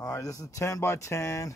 All right, this is 10 by 10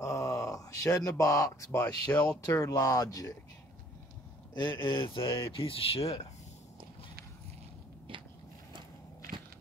uh, Shed in a Box by Shelter Logic. It is a piece of shit.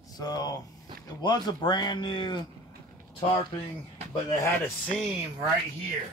So, it was a brand new tarping, but it had a seam right here.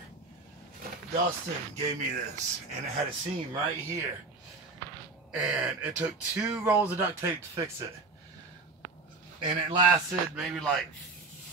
Dustin gave me this, and it had a seam right here. And it took two rolls of duct tape to fix it. And it lasted maybe like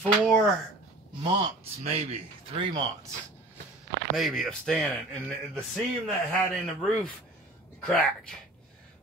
four months, maybe three months, maybe of standing. And the seam that had in the roof cracked.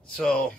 So,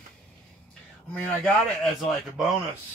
I mean, I got it as like a bonus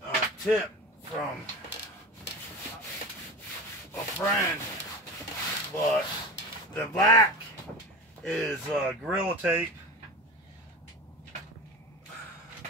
uh, tip from a friend, but the black is uh, Gorilla Tape.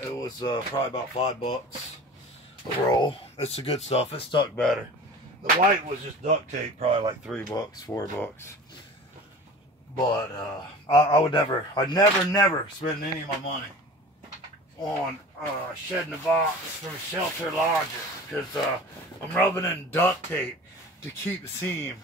It was uh, probably about five bucks roll. It's the good stuff. It stuck better. The white was just duct tape, probably like three bucks, four bucks. But uh, I, I, would never, I'd never, never spend any of my money on uh, Shed in a Box from Shelter Logic because uh, I'm rubbing in duct tape to keep the seam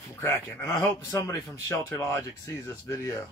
from cracking. And I hope somebody from Shelter Logic sees this video.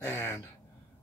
And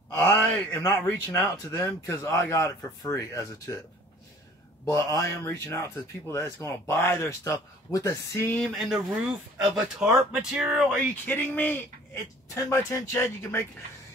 I am not reaching out to them because I got it for free as a tip. But I am reaching out to the people that's going to buy their stuff with a seam in the roof of a tarp material. Are you kidding me? It's 10 by 10 shed. You can make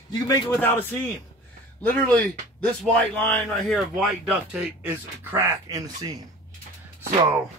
you can make it without a seam. Literally, this white line right here of white duct tape is a crack in the seam. So,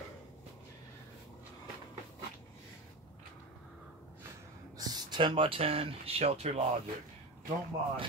10 by 10 shelter logic. Don't buy.